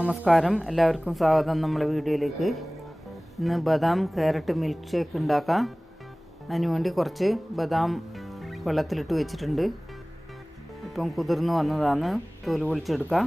നമസ്കാരം. എല്ലാവർക്കും സ്വാഗതം നമ്മളെ വീഡിയോയിലേക്ക്. ഇന്ന് ബദാം കാരറ്റ് മിൽക്ക് ഷേക്ക് ഉണ്ടാക്കാം. അതിനുവേണ്ടി കുറച്ച് ബദാം വെള്ളത്തിലിട്ട് വെച്ചിട്ടുണ്ട്. ഇപ്പം കുതിർന്ന് വന്നതാണ്. തോൽ പൊളിച്ചെടുക്കാം.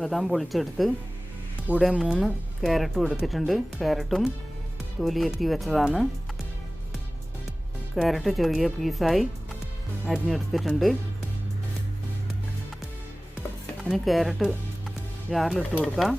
ബദാം പൊളിച്ചെടുത്ത് കൂടെ മൂന്ന് ക്യാരറ്റും എടുത്തിട്ടുണ്ട്. ക്യാരറ്റും തോലി എത്തി വെച്ചതാണ്. ക്യാരറ്റ് ചെറിയ പീസായി അരിഞ്ഞെടുത്തിട്ടുണ്ട്. അതിന് ക്യാരറ്റ് ജാറിലിട്ട് കൊടുക്കാം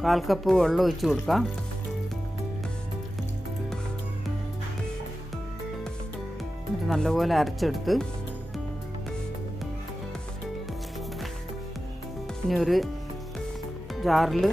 കാൽ കപ്പ് വെള്ളം ഒഴിച്ച് കൊടുക്കാം എന്നിട്ട് നല്ലപോലെ അരച്ചെടുത്ത് ഇനി ഒരു ജാറിൽ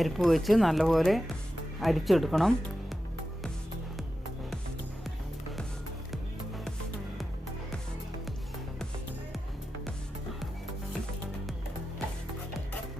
അരിപ്പ് വെച്ച് നല്ലപോലെ അരിച്ചെടുക്കണം.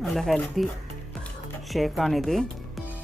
നല്ല ഹെൽത്തി ഷേക്കാണിത്.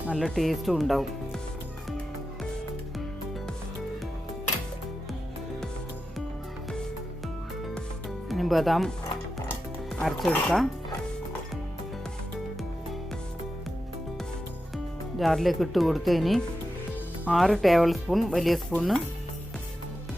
നല്ല ടേസ്റ്റും ഉണ്ടാവും. ഇനി ബദാം അരച്ചെടുക്കാം. ജാറിലേക്ക് ഇട്ട് കൊടുത്ത് ഇനി ആറ് ടേബിൾ സ്പൂൺ വലിയ സ്പൂണ്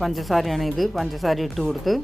പഞ്ചസാരയാണ് ഇത്. പഞ്ചസാര ഇട്ട് കൊടുത്ത്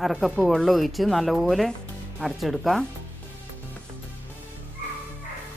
അരക്കപ്പ് വെള്ളം ഒഴിച്ച് നല്ലപോലെ അരച്ചെടുക്കാം.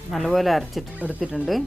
നല്ലപോലെ അരച്ചിട്ട് എടുത്തിട്ടുണ്ട്.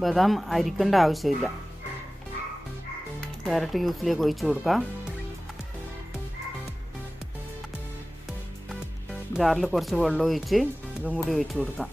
ബദാം അരിക്കേണ്ട ആവശ്യമില്ല. ക്യാരറ്റ് ജ്യൂസിലേക്ക് ഒഴിച്ചു കൊടുക്കാം. ജാറിൽ കുറച്ച് വെള്ളം ഒഴിച്ച് ഇതും കൂടി ഒഴിച്ചു കൊടുക്കാം.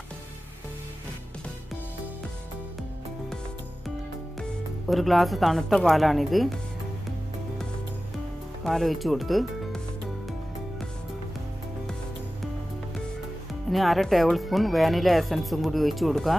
ഒരു ഗ്ലാസ് തണുത്ത പാലാണിത്. പാലൊഴിച്ച് കൊടുത്ത് ഇനി അര ടേബിൾ സ്പൂൺ വാനില എസൻസും കൂടി ഒഴിച്ച് കൊടുക്കുക.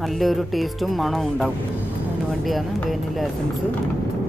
നല്ലൊരു ടേസ്റ്റും മണവും ഉണ്ടാകും അതിന് വേണ്ടിയാണ് വാനില എസൻസ്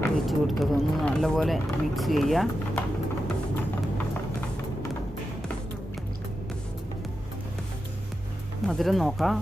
ഒഴിച്ച് കൊടുത്തത്. ഒന്ന് നല്ലപോലെ മിക്സ് ചെയ്യുക. മധുരം നോക്കാം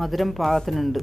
മധുരം പാകത്തിനുണ്ട്.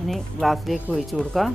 ഇനി ഗ്ലാസ്സിലേക്ക് ഒഴിച്ച് കൊടുക്കുക.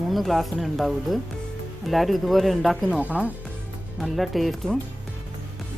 മൂന്ന് ഗ്ലാസ്സിന് ഉണ്ടാവും ഇത്. എല്ലാവരും ഇതുപോലെ ഉണ്ടാക്കി നോക്കണം. നല്ല ടേസ്റ്റും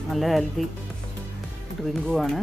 നല്ല ഹെൽത്തി ഡ്രിങ്കുമാണ്.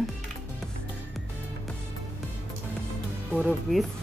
ഓരോ പീസ്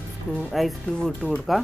ഐസ് ക്യൂബ് ഇട്ട് കൊടുക്കുക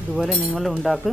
ഇതുപോലെ നിങ്ങൾ ഉണ്ടാക്ക്.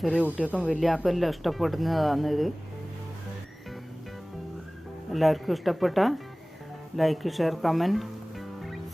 ചെറിയ കുട്ടികൾക്കും വലിയ ആൾക്കെല്ലാം ഇഷ്ടപ്പെടുന്നതാണ് ഇത്. എല്ലാവർക്കും ഇഷ്ടപ്പെട്ട ലൈക്ക് ഷെയർ കമന്റ്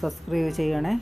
സബ്സ്ക്രൈബ് ചെയ്യണേ.